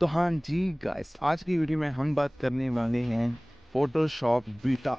तो हाँ जी गाइस आज की वीडियो में हम बात करने वाले हैं फोटोशॉप बीटा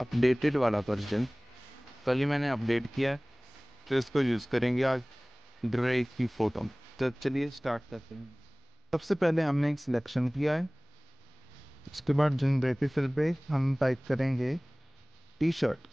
अपडेटेड वाला वर्जन कल ही मैंने अपडेट किया तो इसको यूज़ करेंगे आज ड्राइव की फ़ोटो तो चलिए स्टार्ट करते हैं। सबसे पहले हमने एक सिलेक्शन किया है, उसके बाद जनरेटिव फिल पे हम टाइप करेंगे टी शर्ट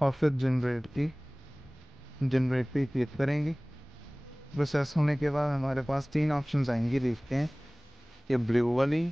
और फिर जनरेट की क्लिक करेंगे। प्रोसेस होने के बाद हमारे पास तीन ऑप्शंस आएँगे, देखते हैं। ये ब्लू वाली,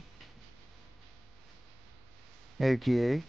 एक ये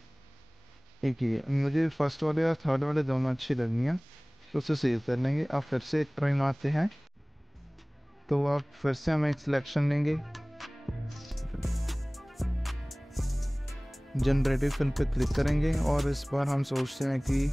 एक ये। मुझे फ़र्स्ट वाले और थर्ड वाले दोनों अच्छी लगी हैं तो उसे सेव कर लेंगे। अब फिर से एक ट्रेन आते हैं। तो अब फिर से हम एक सिलेक्शन लेंगे। जनरेटिव फ़िल्म पे क्लिक करेंगे और इस बार हम सोचते हैं कि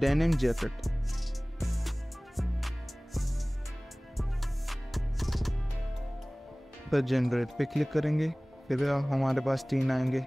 डेनिम जैकेट फिर जनरेट पे क्लिक करेंगे, फिर हमारे पास तीन आएँगे।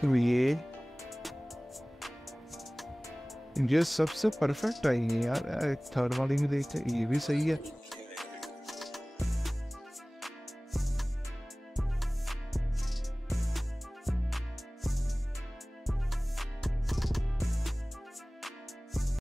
तो ये ये सबसे परफेक्ट आई है यार थर्ड वाली भी देखते ये भी सही है।